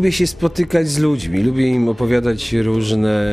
lubię się spotykać z ludźmi, lubię im opowiadać różne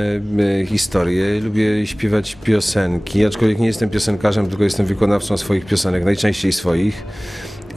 e, historie, lubię śpiewać piosenki, aczkolwiek nie jestem piosenkarzem, tylko jestem wykonawcą swoich piosenek, najczęściej swoich.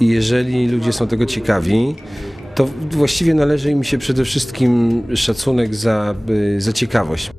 I jeżeli ludzie są tego ciekawi, to właściwie należy im się przede wszystkim szacunek za, e, za ciekawość.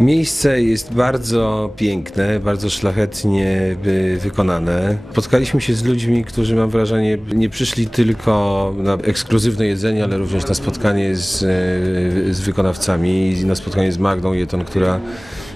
Miejsce jest bardzo piękne, bardzo szlachetnie y, wykonane. Spotkaliśmy się z ludźmi, którzy mam wrażenie nie przyszli tylko na ekskluzywne jedzenie, ale również na spotkanie z, y, z wykonawcami i na spotkanie z Magdą Jeton, która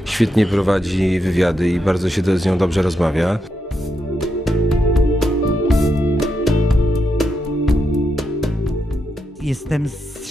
świetnie prowadzi wywiady i bardzo się z nią dobrze rozmawia. Jestem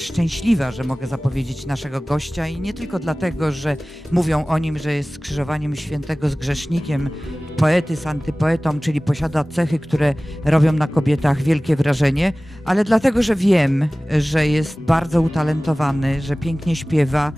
szczęśliwa, że mogę zapowiedzieć naszego gościa i nie tylko dlatego, że mówią o nim, że jest skrzyżowaniem świętego z grzesznikiem, poety z antypoetą, czyli posiada cechy, które robią na kobietach wielkie wrażenie, ale dlatego, że wiem, że jest bardzo utalentowany, że pięknie śpiewa,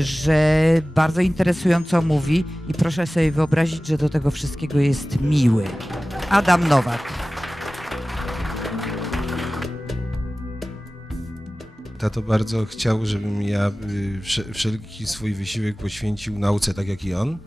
że bardzo interesująco mówi i proszę sobie wyobrazić, że do tego wszystkiego jest miły. Adam Nowak. Tato bardzo chciał, żebym ja y, wsze- wszelki swój wysiłek poświęcił nauce, tak jak i on.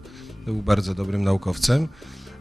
Był bardzo dobrym naukowcem,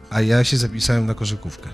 a ja się zapisałem na koszykówkę.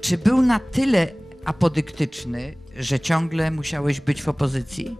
Czy był na tyle apodyktyczny, że ciągle musiałeś być w opozycji?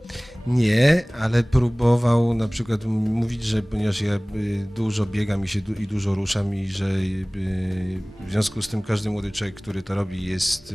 Nie, ale próbował na przykład mówić, że ponieważ ja y, dużo biegam i się i dużo ruszam i że y, w związku z tym każdy młody człowiek, który to robi jest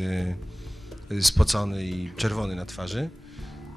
spocony i czerwony na twarzy,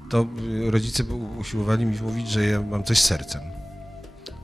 to y, rodzice usiłowali mi mówić, że ja mam coś z sercem.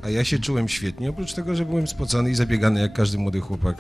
A ja się czułem świetnie, oprócz tego, że byłem spocony i zabiegany jak każdy młody chłopak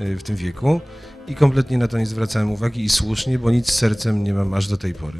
y, w tym wieku i kompletnie na to nie zwracałem uwagi i słusznie, bo nic z sercem nie mam aż do tej pory.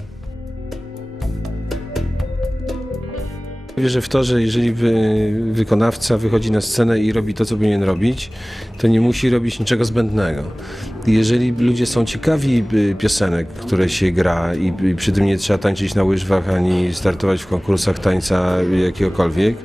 Wierzę w to, że jeżeli wy, wykonawca wychodzi na scenę i robi to, co powinien robić, to nie musi robić niczego zbędnego. Jeżeli ludzie są ciekawi y, piosenek, które się gra i, przy tym nie trzeba tańczyć na łyżwach ani startować w konkursach tańca jakiegokolwiek,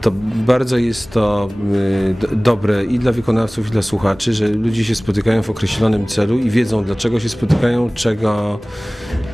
to bardzo jest to y, do- dobre i dla wykonawców, i dla słuchaczy, że ludzie się spotykają w określonym celu i wiedzą, dlaczego się spotykają, czego,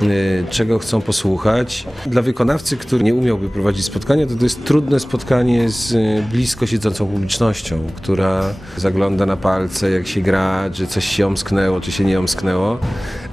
y, czego chcą posłuchać. Dla wykonawcy, który nie umiałby prowadzić spotkania, to to jest trudne spotkanie z y, blisko siedzącą publicznością, która zagląda na palce, jak się gra, czy coś się omsknęło, czy się nie omsknęło.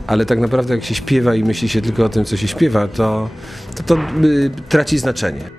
Ale tak naprawdę jak się śpiewa i myśli się tylko o tym, co się śpiewa, to to, to y, traci znaczenie.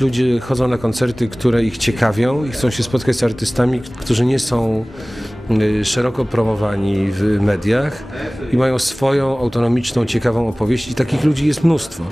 Ludzie chodzą na koncerty, które ich ciekawią i chcą się spotkać z artystami, którzy nie są y, szeroko promowani w mediach i mają swoją autonomiczną, ciekawą opowieść i takich ludzi jest mnóstwo.